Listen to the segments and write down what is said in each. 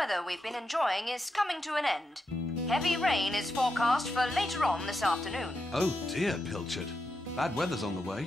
weather we've been enjoying is coming to an end. Heavy rain is forecast for later on this afternoon. Oh dear, Pilchard. Bad weather's on the way.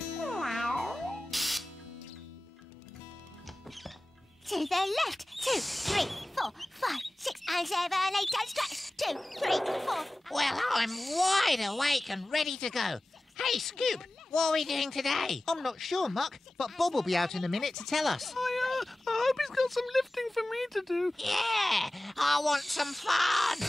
To the left. Two, three, four, five, six, and seven, eight, and stretch. Two, three, four. Well, I'm wide awake and ready to go. Hey, Scoop, what are we doing today? I'm not sure, Muck, but Bob will be out in a minute to tell us. I, uh, I hope he's got some lifting for me to do. Yeah, I want some fun.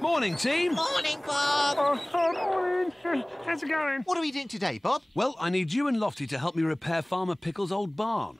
Morning, team. Morning, Bob. Oh, morning. How's it going? What are we doing today, Bob? Well, I need you and Lofty to help me repair Farmer Pickle's old barn.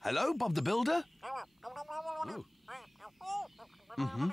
Hello, Bob the Builder? Oh. hmm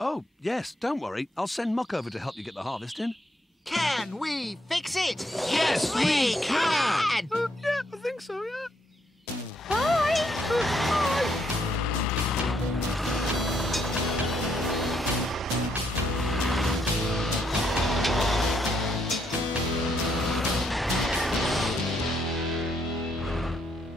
Oh, yes, don't worry. I'll send Muck over to help you get the harvest in. Can we fix it? Yes, we can.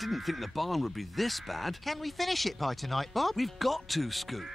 Didn't think the barn would be this bad. Can we finish it by tonight, Bob? We've got to, Scoop.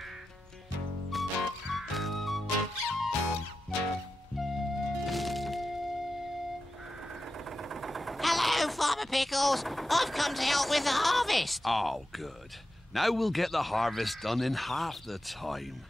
Hello, Farmer Pickles. I've come to help with the harvest. Oh, good. Now we'll get the harvest done in half the time.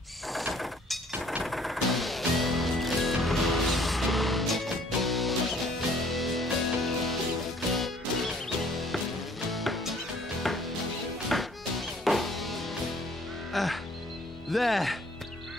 There.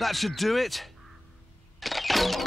That should do it.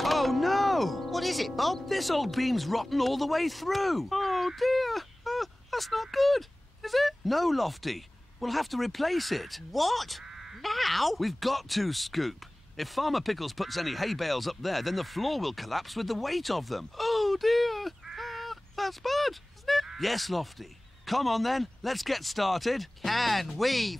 Oh, no! What is it, Bob? This old beam's rotten all the way through. Oh, dear. Uh, that's not good, is it? No, Lofty. We'll have to replace it. What? Now? We've got to, Scoop. If Farmer Pickles puts any hay bales up there, then the floor will collapse with the weight of them. Oh, dear. Uh, that's bad, isn't it? Yes, Lofty. Come on then, let's get started. Can we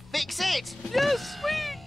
fix it? Yes, we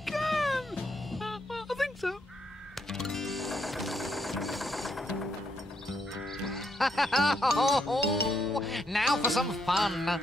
now for some fun.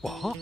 What?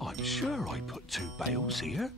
I'm sure I put two bales here.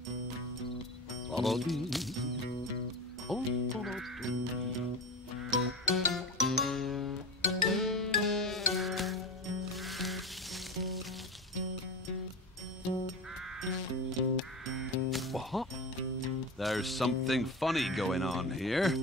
There's something funny going on here.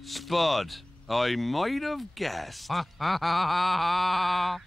Spud, I might have guessed. I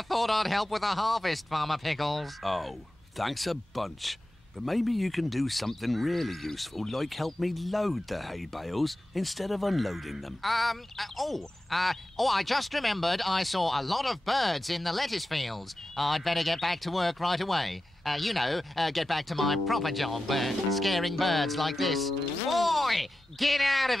thought I'd help with the harvest, Farmer Pickles. Oh, thanks a bunch. But maybe you can do something really useful, like help me load the hay bales instead of unloading them. Um, uh, oh, uh, oh, I just remembered I saw a lot of birds in the lettuce fields. I'd better get back to work right away. Uh, you know, uh, get back to my proper job, uh, scaring birds like this. Boy, get out of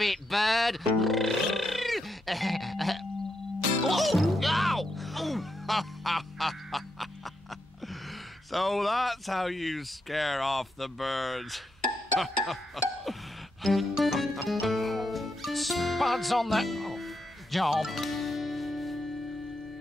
it, bird! oh! Oh. So that's how you scare off the birds. Spud's on that job.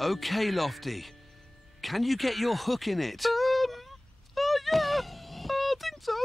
Okay, Lofty. Can you get your hook in it? Um, oh, yeah. I think so.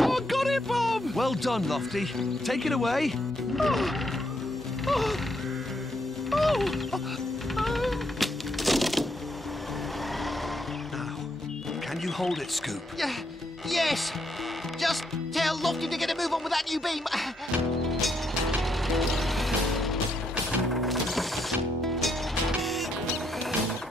Oh, got it, Bob! Well done, Lofty. Take it away. Oh, now, can you hold it, Scoop? Yeah, yes. Just tell Lofty to get a move on with that new beam.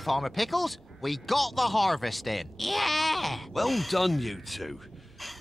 Farmer Pickles. We got the harvest in. Yeah. Well done, you two.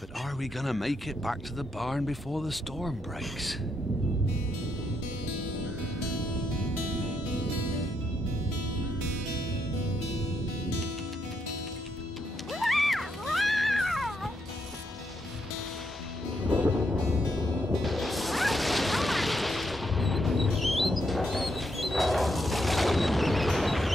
But are we gonna make it back to the barn before the storm breaks?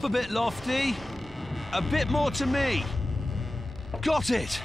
Up a bit, Lofty. A bit more to me. Got it.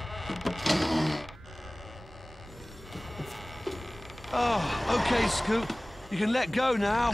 Oh, okay, Scoop. You can let go now.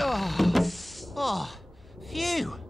Oh, phew.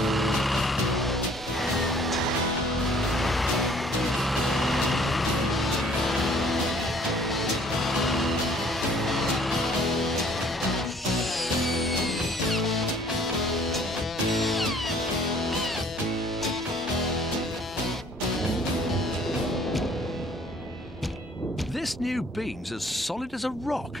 This new beam's as solid as a rock.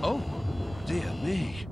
Oh, dear me.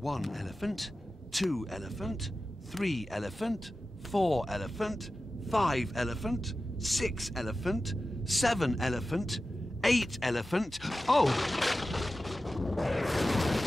One elephant, two elephant, three elephant, four elephant, five elephant, six elephant, seven elephant, eight elephant. Oh,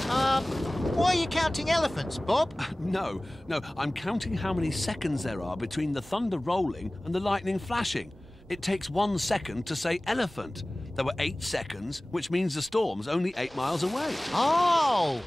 Um, why are you counting elephants, Bob? no, no, I'm counting how many seconds there are between the thunder rolling and the lightning flashing. It takes one second to say elephant. There were eight seconds, which means the storm's only eight miles away. Oh,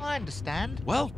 I understand. Well,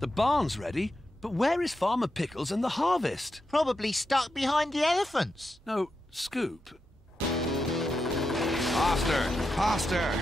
the barn's ready, but where is Farmer Pickles and the harvest? Probably stuck behind the elephants. No, Scoop. Faster, faster.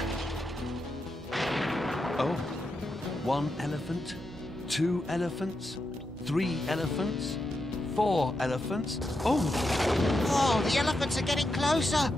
Oh, one elephant, two elephants, three elephants, four elephants. Oh, Oh, the elephants are getting closer.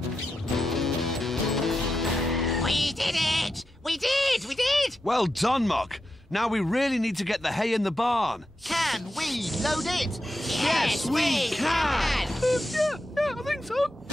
We did it! We did! We did! well done, Muck. Now we really need to get the hay in the barn. Can we load it? Yes, we can. Yeah, yeah, I think so.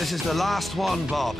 This is the last one, Bob.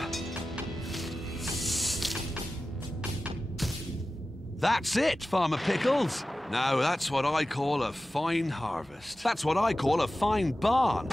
That's it, Farmer Pickles. Now, that's what I call a fine harvest. That's what I call a fine barn.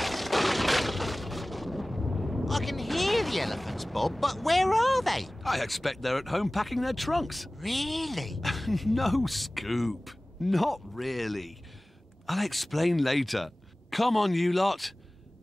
I can hear the elephants, Bob, but where are they? I expect they're at home packing their trunks. Really? no, Scoop. Not really. I'll explain later. Come on, you lot.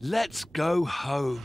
Let's go home.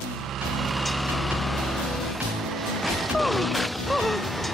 Whoa!